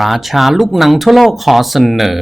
ราชาลูกหนังทั่วโลกขอเสนอ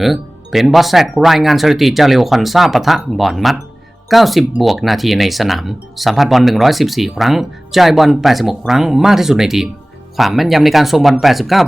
เป็นบอสแซกรายงานสถิติเจาเรวคอนซาปะทะบอลมัด 90 บวกนาทีในสนาม สัมผัสบอล 114 ครั้ง จ่ายบอล 86 ครั้งมากที่สุดในทีม ความแม่นยำในการทรงบอล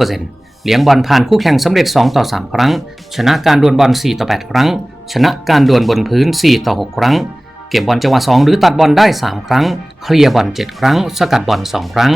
89%เลี้ยงบอลผ่านคู่แข่งสำเร็จ 2 ต่อ 3 ครั้ง ชนะการดวลบอล 4 ต่อ 8 ครั้ง ชนะการดวลบนพื้น 4 ต่อ 6 ครั้ง เก็บบอลจังหวะ 2 หรือตัดบอลได้ 3 ครั้ง เคลียร์บอล 7 ครั้ง สกัดบอล 2 ครั้ง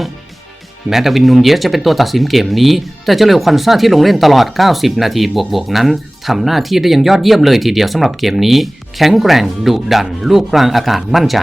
แม้ดาวินนูนเยสจะเป็นตัวตัดสินเกมนี้ แต่เจเรวคอนซาที่ลงเล่นตลอด 90 นาทีบวกๆนั้นทำหน้าที่ได้อย่างยอดเยี่ยมเลยทีเดียวสำหรับเกมนี้ แข็งแกร่ง ดุดัน ลูกกลางอากาศมั่นใจ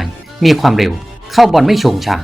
มีความเร็ว เข้าบอลไม่ชงชาง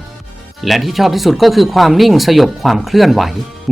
และที่ชอบที่สุดก็คือความนิ่งสยบความเคลื่อนไหว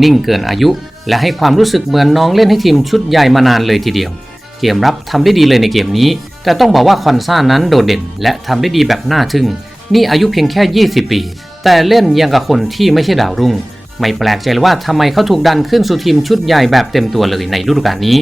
นิ่งเกินอายุ และให้ความรู้สึกเหมือนน้องเล่นให้ทีมชุดใหญ่มานานเลยทีเดียว เกมรับทำได้ดีเลยในเกมนี้ แต่ต้องบอกว่าคอนซ่านั้นโดดเด่น และทำได้ดีแบบน่าทึ่ง นี่อายุเพียงแค่ 20 ปี แต่เล่นยังกับคนที่ไม่ใช่ดาวรุ่ง ไม่แปลกใจเลยว่าทำไมเขาถูกดันขึ้นสู่ทีมชุดใหญ่แบบเต็มตัวเลยในฤดูกาลนี้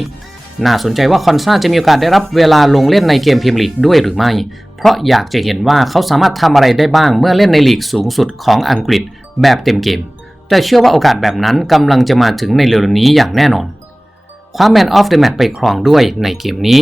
น่าสนใจว่าคอนซาจะมีโอกาสได้รับเวลาลงเล่นในเกมพรีเมียร์ลีกด้วยหรือไม่ เพราะอยากจะเห็นว่าเขาสามารถทำอะไรได้บ้างเมื่อเล่นในลีกสูงสุดของอังกฤษแบบเต็มเกม แต่เชื่อว่าโอกาสแบบนั้นกำลังจะมาถึงในเร็วนี้อย่างแน่นอนคว้าแมนออฟเดอะแมตช์ไปครองด้วยในเกมนี้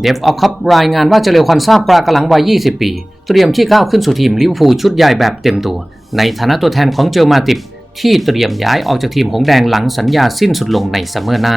เดฟออคอปรายงานว่าเจเลควคอนซาปรากำลังวัย 20 ปี เตรียมที่ก้าวขึ้นสู่ทีมลิเวอร์พูลชุดใหญ่แบบเต็มตัว ในฐานะตัวแทนของเจอมาติบที่เตรียมย้ายออกจากทีมหงแดงหลังสัญญาสิ้นสุดลงในซัมเมอร์หน้า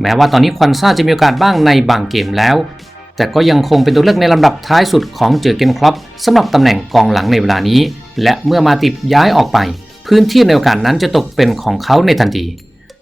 แม้ว่าตอนนี้ควันซาจะมีโอกาสบ้างในบางเกมแล้ว แต่ก็ยังคงเป็นตัวเลือกในลำดับท้ายสุดของเจอเกนครอปสำหรับตำแหน่งกองหลังในเวลานี้ และเมื่อมาติบย้ายออกไป พื้นที่ในโอกาสนั้นจะตกเป็นของเขาในทันที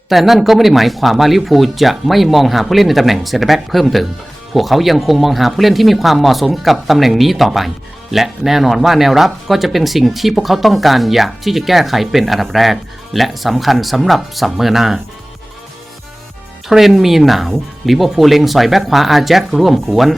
แต่นั่นก็ไม่ได้หมายความว่าลิเวอร์พูลจะไม่มองหาผู้เล่นในตำแหน่งเซนเตอร์แบ็กเพิ่มเติม พวกเขายังคงมองหาผู้เล่นที่มีความเหมาะสมกับตำแหน่งนี้ต่อไป และแน่นอนว่าแนวรับก็จะเป็นสิ่งที่พวกเขาต้องการอยากที่จะแก้ไขเป็นอันดับแรก และสำคัญสำหรับซัมเมอร์หน้าเทรนด์มีหนาวลิเวอร์พูลเล็งสอยแบ็คขวาอาแจ็คร่วมกวน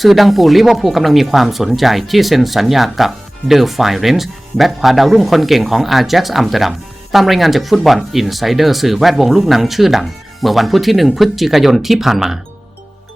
สื่อดังปูลิเวอร์พูลกำลังมีความสนใจที่เซ็นสัญญากับเดอร์ไฟเรนส์แบ็คขวาดาวรุ่งคนเก่งของอาแจ็คอัมสเตอร์ดัมตามรายงานจากฟุตบอลอินไซเดอร์สื่อแวดวงลูกหนังชื่อดัง เมื่อวันพุธที่ 1 พฤศจิกายนที่ผ่านมา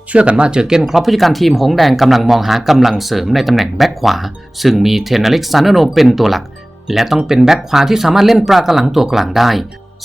เชื่อกันว่าเจอเกนครอปผู้จัดการทีมหงแดงกำลังมองหากำลังเสริมในตำแหน่งแบ็คขวา ซึ่งมีเทนอเล็กซานโนเป็นตัวหลัก และต้องเป็นแบ็คขวาที่สามารถเล่นปลากระหลังตัวกลางได้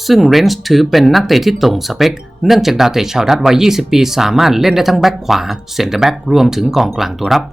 ซึ่งเรนส์ถือเป็นนักเตะที่ตรงสเปค เนื่องจากดาวเตะชาวดัตวัย 20 ปี สามารถเล่นได้ทั้งแบ็คขวาเซนเตอร์แบ็ครวมถึงกองกลางตัวรับ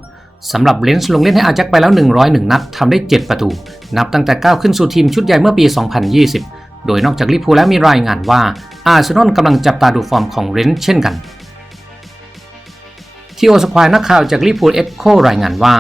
สำหรับเรนส์ลงเล่นให้อาจ็คไปแล้ว 101 นัดทำได้ 7 ประตู นับตั้งแต่ก้าวขึ้นสู่ทีมชุดใหญ่เมื่อปี 2020 โดยนอกจากลิเวอร์พูแล้วมีรายงานว่าอาร์เซนอลกำลังจับตาดูฟอร์มของเรนส์เช่นกัน ที่โอสควายนักข่าวจากลิปูลเอ็กโครายงานว่า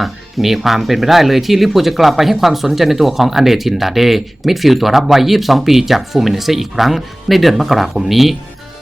มีความเป็นไปได้เลยที่ลิปูลจะกลับไปให้ความสนใจในตัวของอันเดทินดาเดมิดฟิลด์ตัวรับวัย 22 ปีจากฟูมิเนเซอีกครั้งในเดือนมกราคมนี้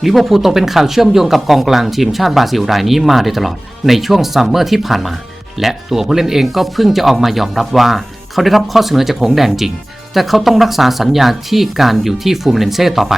ลิเวอร์พูลโตเป็นข่าวเชื่อมโยงกับกองกลางทีมชาติบราซิลรายนี้มาโดยตลอดในช่วงซัมเมอร์ที่ผ่านมา และตัวผู้เล่นเองก็เพิ่งจะออกมายอมรับว่า เขาได้รับข้อเสนอจากหงแดงจริง แต่เขาต้องรักษาสัญญาที่การอยู่ที่ฟูมิเนเซต่อไป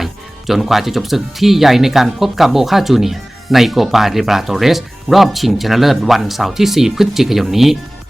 จนกว่าจะจบศึกที่ใหญ่ในการพบกับโบคาจูเนีย ในโกปาเรบราโตเรส รอบชิงชนะเลิศวันเสาร์ที่ 4 พฤศจิกายนนี้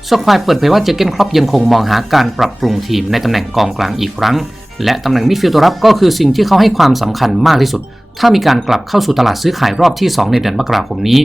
สควายเปิดเผยว่าเจเกนครอปยังคงมองหาการปรับปรุงทีมในตำแหน่งกองกลางอีกครั้ง และตำแหน่งมิดฟิลด์ตัวรับก็คือสิ่งที่เขาให้ความสำคัญมากที่สุด ถ้ามีการกลับเข้าสู่ตลาดซื้อขายรอบที่ 2 ในเดือนมกราคมนี้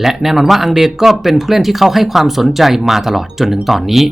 และแน่นอนว่าอังเดก็เป็นผู้เล่นที่เขาให้ความสนใจมาตลอดจนถึงตอนนี้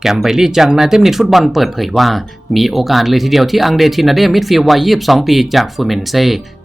แกมไบลี่จากนายเทมนิตฟุตบอลเปิดเผยว่า มีโอกาสเลยทีเดียวที่อังเดทินาเดมิดฟิลวัย 22 ปีจากฟูเมนเซ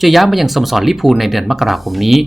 จะย้ายมายังสโมสรลิพูลในเดือนมกราคมนี้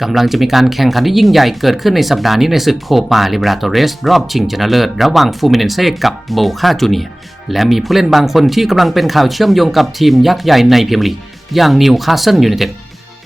กำลังจะมีการแข่งขันที่ยิ่งใหญ่เกิดขึ้นในสัปดาห์นี้ในศึกโคปาลิบราโตเรส รอบชิงชนะเลิศ ระหว่างฟูเมนเซกับโบคาจูเนียและมีผู้เล่นบางคนที่กำลังเป็นข่าวเชื่อมโยงกับทีมยักษ์ใหญ่ในพรีเมียร์ลีกอย่างนิวคาสเซิลยูไนเต็ด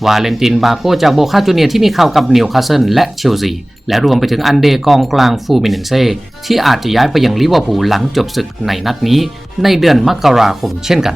วาเลนตินบาโกจากโบคาจูเนียที่มีข่าวกับนิวคาสเซิลและเชลซี และรวมไปถึงอันเดกองกลางฟูมิเนเซ่ที่อาจจะย้ายไปยังลิเวอร์พูลหลังจบศึกในนัดนี้ ในเดือนมกราคมเช่นกัน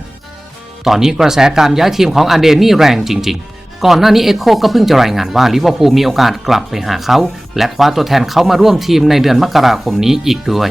ตอนนี้กระแสการย้ายทีมของอันเดนี่แรงจริง ๆ ก่อนหน้านี้เอ็กโคก็เพิ่งจะรายงานว่าลิเวอร์พูลมีโอกาสกลับไปหาเขา และคว้าตัวแทนเขามาร่วมทีมในเดือนมกราคมนี้อีกด้วย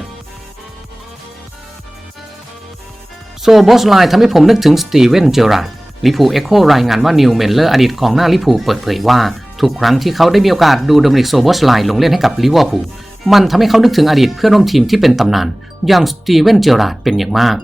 โซโบสไลน์ทำให้ผมนึกถึงสตีเวนเจอราร์ดลิพูเอ็กโครายงานว่านิวเมนเลอร์อดีตกองหน้าลิพูเปิดเผยว่า ทุกครั้งที่เขาได้มีโอกาสดูโดมินิกโซโบสไลน์ลงเล่นให้กับลิเวอร์พูลมันทำให้เขานึกถึงอดีตเพื่อนร่วมทีมที่เป็นตำนานอย่างสตีเวนเจอราร์ดเป็นอย่างมาก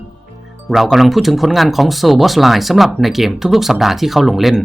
เรากำลังพูดถึงผลงานของโซโบสไลน์สำหรับในเกมทุกๆ สัปดาห์ที่เขาลงเล่น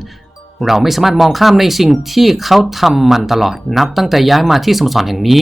เราไม่สามารถมองข้ามในสิ่งที่เขาทำมันตลอดนับตั้งแต่ย้ายมาที่สโมสรแห่งนี้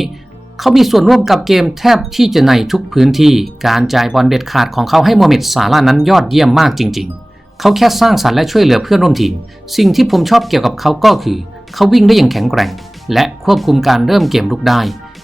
เขามีส่วนร่วมกับเกมแทบที่จะในทุกพื้นที่ การจ่ายบอลเด็ดขาดของเขาให้โมเมดซาลานั้นยอดเยี่ยมมากจริง ๆ เขาแค่สร้างสรรค์และช่วยเหลือเพื่อนร่วมทีม สิ่งที่ผมชอบเกี่ยวกับเขาก็คือเขาวิ่งได้อย่างแข็งแกร่ง และควบคุมการเริ่มเกมลุกได้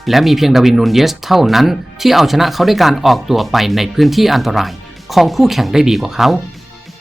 และมีเพียงดาวินนูนเยสเท่านั้น ที่เอาชนะเขาด้วยการออกตัวไปในพื้นที่อันตรายของคู่แข่งได้ดีกว่าเขา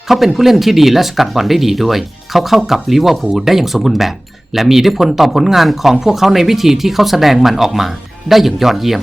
เขาเป็นผู้เล่นที่ดีและสกัดบอลได้ดีด้วย เขาเข้ากับลิเวอร์พูลได้อย่างสมบูรณ์แบบ และมีอิทธิพลต่อผลงานของพวกเขาในวิธีที่เขาแสดงมันออกมา ได้อย่างยอดเยี่ยม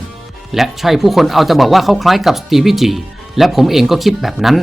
และใช่ผู้คนเอาจะบอกว่าเขาคล้ายกับสตีวีจีและผมเองก็คิดแบบนั้น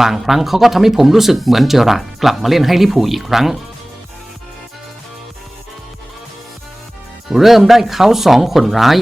บางครั้งเขาก็ทำให้ผมรู้สึกเหมือนเจอราดกลับมาเล่นให้ลิพูอีกครั้ง เริ่มได้เขาสองคนร้าย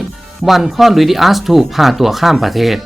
วันพ่อลุยดิอาสถูกพาตัวข้ามประเทศ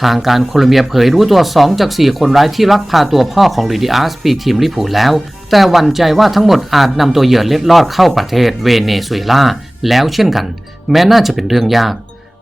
ทางการโคลอมเบียเผยรู้ตัว 2 จาก 4 คนร้ายที่ลักพาตัวพ่อของลุยดิอาสปีทีมลิเวอร์พูลแล้ว แต่วันใจว่าทั้งหมดอาจนำตัวเหยื่อเล็ดลอดเข้าประเทศเวเนซุเอลาแล้วเช่นกัน แม้น่าจะเป็นเรื่องยาก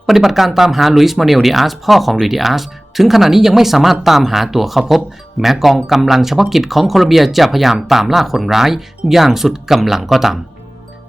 ปฏิบัติการตามหาลุยส์มาเนลดิอาสพ่อของลุยดิอาสถึงขณะนี้ยังไม่สามารถตามหาตัวเขาพบ แม้กองกำลังเฉพาะกิจของโคลอมเบียจะพยายามตามล่าคนร้าย อย่างสุดกำลังก็ตาม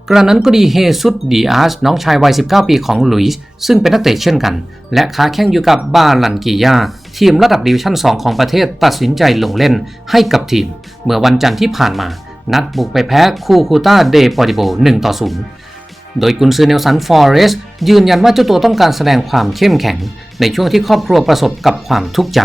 กระนั้นก็ดีเฮซุสดีอาสน้องชายวัย 19 ปีของลุยส์ซึ่งเป็นนักเตะเช่นกัน และค้าแข่งอยู่กับบาลันกิยา ทีมระดับดิวิชั่น 2 ของประเทศตัดสินใจลงเล่นให้กับทีม เมื่อวันจันทร์ที่ผ่านมา นัดบุกไปแพ้คูคูต้าเดปอริโบ1ต่อ0โดยกุนซือเนลสันฟอเรสยืนยันว่าเจ้าตัวต้องการแสดงความเข้มแข็ง ในช่วงที่ครอบครัวประสบกับความทุกข์ใจ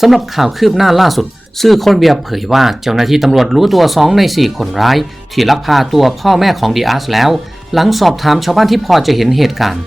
สำหรับข่าวคืบหน้าล่าสุด สื่อคลอมเบียเผยว่าเจ้าหน้าที่ตำรวจรู้ตัว 2 ใน 4 คนร้าย ที่ลักพาตัวพ่อแม่ของดีอาร์สแล้ว หลังสอบถามชาวบ้านที่พอจะเห็นเหตุการณ์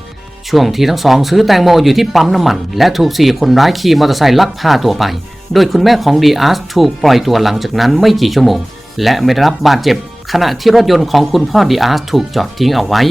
ช่วงที่ทั้งสองซื้อแตงโมอยู่ที่ปั๊มน้ำมัน และถูก 4 คนร้ายขี่มอเตอร์ไซค์ลักพาตัวไป โดยคุณแม่ของดีอาร์สถูกปล่อยตัวหลังจากนั้นไม่กี่ชั่วโมง และไม่ได้รับบาดเจ็บ ขณะที่รถยนต์ของคุณพ่อดีอาร์สถูกจอดทิ้งเอาไว้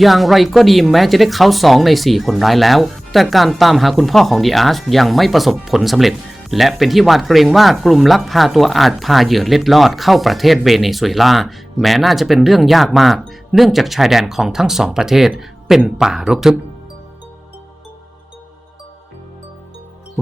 อย่างไรก็ดีแม้จะได้เขาสองใน 4 คนร้ายแล้ว แต่การตามหาคุณพ่อของดีอาร์สยังไม่ประสบผลสำเร็จ และเป็นที่หวาดเกรงว่ากลุ่มลักพาตัวอาจพาเหยื่อเล็ดลอดเข้าประเทศเวเนซุเอลา แม้น่าจะเป็นเรื่องยากมาก เนื่องจากชายแดนของทั้งสองประเทศเป็นป่ารกทึบ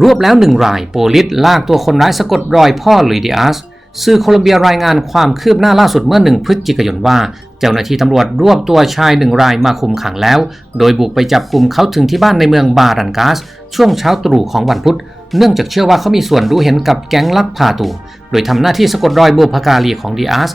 รวบแล้วหนึ่งรายโปลิสลากตัวคนร้ายสะกดรอยพ่อลุยดิอาสสื่อโคลอมเบียรายงานความคืบหน้าล่าสุดเมื่อหนึ่งพฤศจิกายนว่า เจ้าหน้าที่ตำรวจรวบตัวชายหนึ่งรายมาคุมขังแล้ว โดยบุกไปจับกลุ่มเขาถึงที่บ้านในเมืองบารันกาส ช่วงเช้าตรู่ของวันพุธ เนื่องจากเชื่อว่าเขามีส่วนรู้เห็นกับแก๊งลักพาตัว โดยทำหน้าที่สะกดรอยบุพการีของดีอาส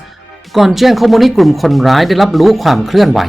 ก่อนแจ้งข้อมูลให้กลุ่มคนร้ายได้รับรู้ความเคลื่อนไหว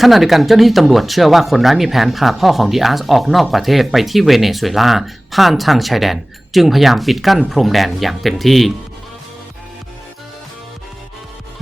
ขณะเดียวกันเจ้าหน้าที่ตำรวจเชื่อว่าคนร้ายมีแผนพาพ่อของดีอาสออกนอกประเทศไปที่เวเนซุเอลาผ่านทางชายแดน จึงพยายามปิดกั้นพรมแดนอย่างเต็มที่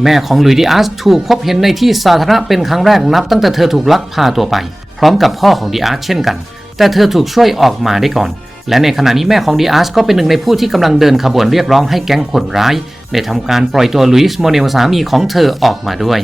แม่ของลุยดิอาสถูกพบเห็นในที่สาธารณะเป็นครั้งแรกนับตั้งแต่เธอถูกลักพาตัวไป พร้อมกับพ่อของดิอาสเช่นกัน แต่เธอถูกช่วยออกมาได้ก่อน และในขณะนี้แม่ของดิอาสก็เป็นหนึ่งในผู้ที่กำลังเดินขบวนเรียกร้องให้แก๊งคนร้ายได้ทำการปล่อยตัวลุยส์โมเนลสามีของเธอออกมาด้วย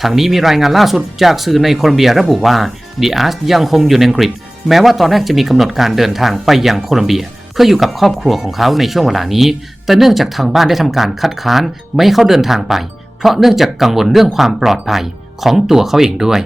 ทางนี้มีรายงานล่าสุดจากสื่อในโคลอมเบียระบุว่าดิอาสยังคงอยู่ในอังกฤษ แม้ว่าตอนแรกจะมีกำหนดการเดินทางไปยังโคลอมเบีย เพื่ออยู่กับครอบครัวของเขาในช่วงเวลานี้ แต่เนื่องจากทางบ้านได้ทำการคัดค้านไม่ให้เขาเดินทางไป เพราะเนื่องจากกังวลเรื่องความปลอดภัยของตัวเขาเองด้วย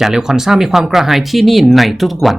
จาเรลคอนซ่ามีความกระหายที่นี่ในทุกๆวัน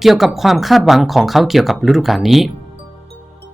เกี่ยวกับความคาดหวังของเขาเกี่ยวกับฤดูกาลนี้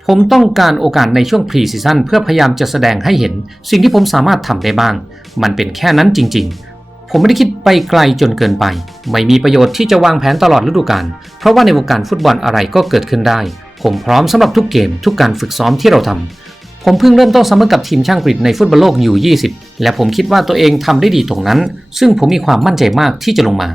ผมต้องการโอกาสในช่วงพรีซีซั่นเพื่อพยายามจะแสดงให้เห็น สิ่งที่ผมสามารถทำได้บ้าง มันเป็นแค่นั้นจริง ๆ ผมไม่ได้คิดไปไกลจนเกินไป ไม่มีประโยชน์ที่จะวางแผนตลอดฤดูกาลเพราะว่าในวงการฟุตบอลอะไรก็เกิดขึ้นได้ ผมพร้อมสำหรับทุกเกมทุกการฝึกซ้อมที่เราทำ ผมเพิ่งเริ่มต้นซัมเมอร์กับทีมช่างกรีฑในฟุตบอลโลกอยู่ 20 และผมคิดว่าตัวเองทำได้ดีตรงนั้น ซึ่งผมมีความมั่นใจมากที่จะลงมา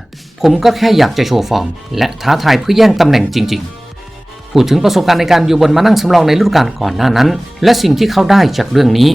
ผมก็แค่อยากจะโชว์ฟอร์ม และท้าทายเพื่อแย่งตำแหน่งจริง ๆ พูดถึงประสบการณ์ในการอยู่บนมานั่งสำรองในฤดูกาลก่อนหน้านั้น และสิ่งที่เขาได้จากเรื่องนี้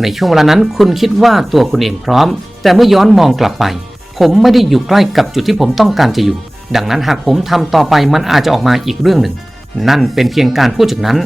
ในช่วงเวลานั้นคุณคิดว่าตัวคุณเองพร้อม แต่เมื่อย้อนมองกลับไป ผมไม่ได้อยู่ใกล้กับจุดที่ผมต้องการจะอยู่ ดังนั้นหากผมทำต่อไปมันอาจจะออกมาอีกเรื่องหนึ่ง นั่นเป็นเพียงการพูดจากนั้น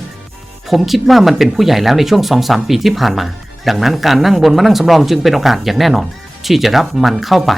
ผมคิดว่ามันเป็นผู้ใหญ่แล้วในช่วง 2-3 ปีที่ผ่านมา ดังนั้นการนั่งบนมานั่งสำรองจึงเป็นโอกาสอย่างแน่นอน ที่จะรับมันเข้าไป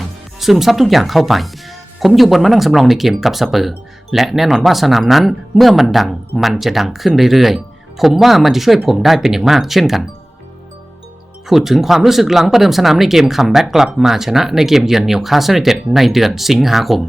ซึมซับทุกอย่างเข้าไป ผมอยู่บนมานั่งสำรองในเกมกับสเปอร์ และแน่นอนว่าสนามนั้นเมื่อมันดังมันจะดังขึ้นเรื่อยๆ ผมว่ามันจะช่วยผมได้เป็นอย่างมากเช่นกัน พูดถึงความรู้สึกหลังประเดิมสนามในเกมคัมแบ็กกลับมาชนะในเกมเยือนนิวคาสเซิลยูไนเต็ดในเดือนสิงหาคม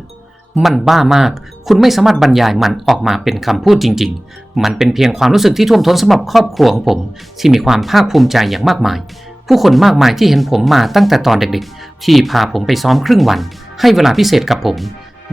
มันบ้ามาก คุณไม่สามารถบรรยายมันออกมาเป็นคำพูดจริง ๆ มันเป็นเพียงความรู้สึกที่ท่วมท้นสำหรับครอบครัวของผม ที่มีความภาคภูมิใจอย่างมากมาย ผู้คนมากมายที่เห็นผมมาตั้งแต่ตอนเด็กๆ ที่พาผมไปซ้อมครึ่งวัน ให้เวลาพิเศษกับผม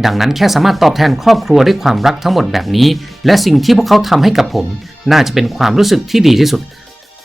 ดังนั้นแค่สามารถตอบแทนครอบครัวด้วยความรักทั้งหมดแบบนี้ และสิ่งที่พวกเขาทำให้กับผม น่าจะเป็นความรู้สึกที่ดีที่สุด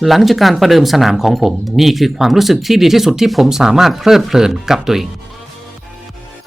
หลังจากการประเดิมสนามของผม นี่คือความรู้สึกที่ดีที่สุดที่ผมสามารถเพลิดเพลินกับตัวเอง